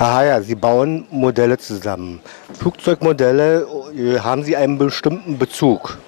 Herr Hayer, Sie bauen Modelle zusammen. Flugzeugmodelle, äh, haben Sie einen bestimmten Bezug?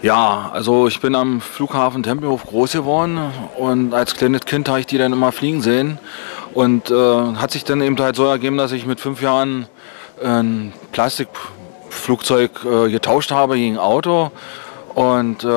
Ja, also ich bin am Flughafen Tempelhof groß geworden und als kleines Kind habe ich die dann immer fliegen sehen. Und äh, hat sich dann eben halt so ergeben, dass ich mit fünf Jahren ein Plastikflugzeug äh, getauscht habe gegen Auto. Und äh,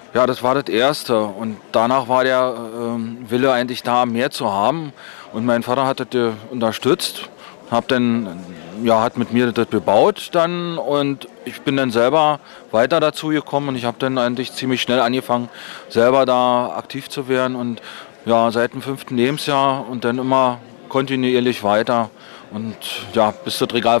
ja, das war das Erste. Und danach war der äh, Wille eigentlich da, mehr zu haben. Und mein Vater hat das unterstützt, hab dann, ja, hat mit mir das bebaut dann und ich bin dann selber weiter dazu gekommen und ich habe dann eigentlich ziemlich schnell angefangen, selber da aktiv zu werden und ja, seit dem fünften Lebensjahr und dann immer kontinuierlich weiter und ja, bis das Regal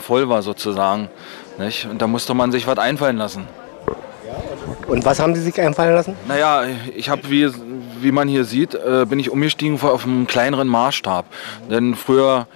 voll war sozusagen. Nicht? Und da musste man sich was einfallen lassen. Und was haben Sie sich einfallen lassen? Naja, ich habe, wie, wie man hier sieht, äh, bin ich umgestiegen auf einen kleineren Maßstab. Denn früher,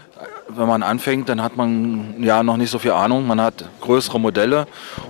wenn man anfängt, dann hat man ja noch nicht so viel Ahnung. Man hat größere Modelle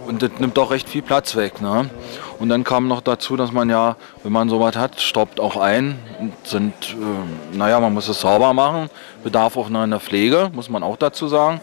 und das nimmt auch recht viel Platz weg. Ne? Und dann kam noch dazu, dass man ja, wenn man sowas hat, stoppt auch ein. Sind, äh, naja, man muss es sauber machen, bedarf auch einer Pflege, muss man auch dazu sagen.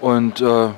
Und äh,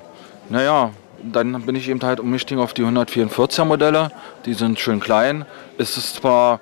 naja, dann bin ich eben halt umgestiegen auf die 144er Modelle. Die sind schön klein. Es ist zwar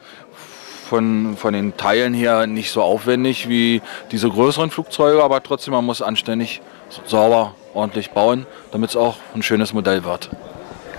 von, von den Teilen her nicht so aufwendig wie diese größeren Flugzeuge, aber trotzdem, man muss anständig sauber, ordentlich bauen, damit es auch ein schönes Modell wird.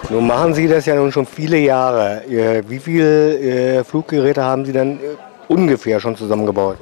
Nun machen Sie das ja nun schon viele Jahre. Wie viele äh, Fluggeräte haben Sie denn äh, ungefähr schon zusammengebaut?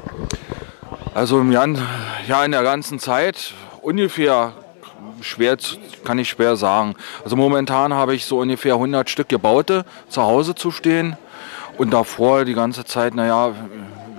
Also im Jan, ja, in der ganzen Zeit ungefähr schwer, kann ich schwer sagen. Also momentan habe ich so ungefähr 100 Stück gebaute zu Hause zu stehen und davor die ganze Zeit, naja,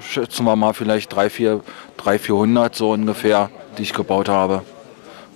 schätzen wir mal vielleicht 300, 400, 300, 400 so ungefähr, die ich gebaut habe.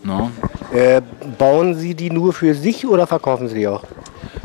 Ne? Äh, bauen Sie die nur für sich oder verkaufen Sie die auch?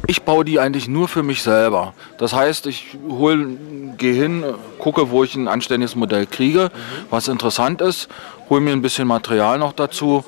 Ich baue die eigentlich nur für mich selber. Das heißt, ich hol, gehe hin, gucke, wo ich ein anständiges Modell kriege, was interessant ist, hole mir ein bisschen Material noch dazu,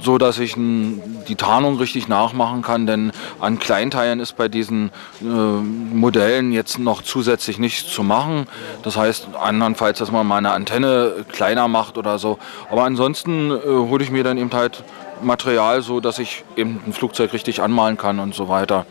so dass ich die Tarnung richtig nachmachen kann. Denn an Kleinteilen ist bei diesen äh, Modellen jetzt noch zusätzlich nichts zu machen. Das heißt, andernfalls, dass man mal eine Antenne kleiner macht oder so. Aber ansonsten äh, hole ich mir dann eben halt Material, so dass ich eben ein Flugzeug richtig anmalen kann und so weiter.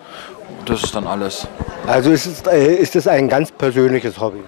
Das ist dann alles. Also ist es, äh, ist ein ganz persönliches Hobby?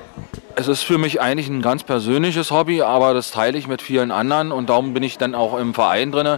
Es ist für mich eigentlich ein ganz persönliches Hobby, aber das teile ich mit vielen anderen und darum bin ich dann auch im Verein drin,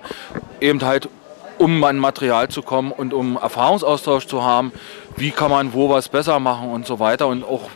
eben halt um an Material zu kommen und um Erfahrungsaustausch zu haben, wie kann man wo was besser machen und so weiter und auch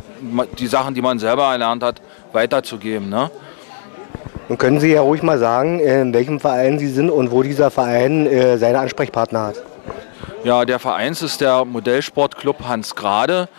die Sachen, die man selber erlernt hat, weiterzugeben. Ne? Nun können Sie ja ruhig mal sagen, äh, in welchem Verein Sie sind und wo dieser Verein äh, seine Ansprechpartner hat. Ja, der Vereins ist der Modellsportclub Hans Grade.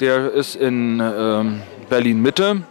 Der ist in ähm, Berlin Mitte.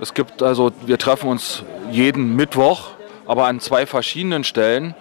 Es gibt also, wir treffen uns jeden Mittwoch, aber an zwei verschiedenen Stellen.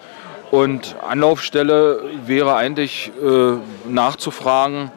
Und Anlaufstelle wäre eigentlich äh, nachzufragen.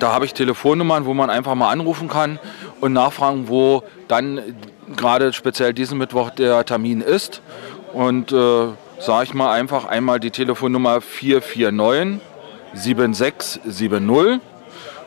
Da habe ich Telefonnummern, wo man einfach mal anrufen kann und nachfragen, wo dann gerade speziell diesen Mittwoch der Termin ist. Und äh, sage ich mal einfach einmal die Telefonnummer 449 7670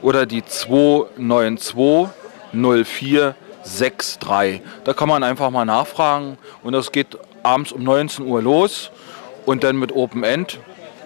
oder die 292 0463. Da kann man einfach mal nachfragen und das geht abends um 19 Uhr los und dann mit Open End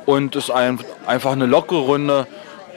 und ist ein, einfach eine lockere Runde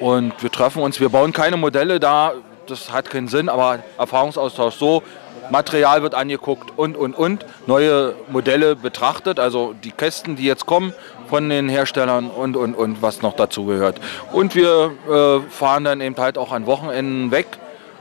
und wir treffen uns. Wir bauen keine Modelle da, das hat keinen Sinn, aber Erfahrungsaustausch so. Material wird angeguckt und, und, und. Neue Modelle betrachtet, also die Kästen, die jetzt kommen von den Herstellern und, und, und, was noch dazu gehört. Und wir äh, fahren dann eben halt auch an Wochenenden weg,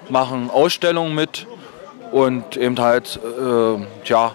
machen Ausstellungen mit und eben halt, äh, tja,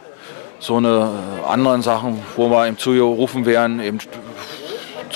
so eine äh, anderen Sachen, wo wir eben zugerufen werden, eben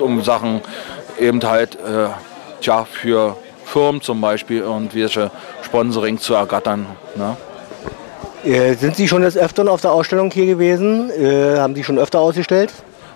um Sachen eben halt, äh, tja, für Firmen zum Beispiel irgendwelche Sponsoring zu ergattern. Ne? Äh, sind Sie schon des Öfteren auf der Ausstellung hier gewesen? Äh, haben Sie schon öfter ausgestellt?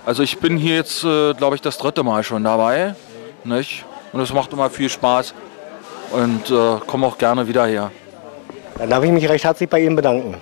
Also ich bin hier jetzt, äh, glaube ich, das dritte Mal schon dabei. Nicht? Und es macht immer viel Spaß und äh, komme auch gerne wieder her. Dann darf ich mich recht herzlich bei Ihnen bedanken.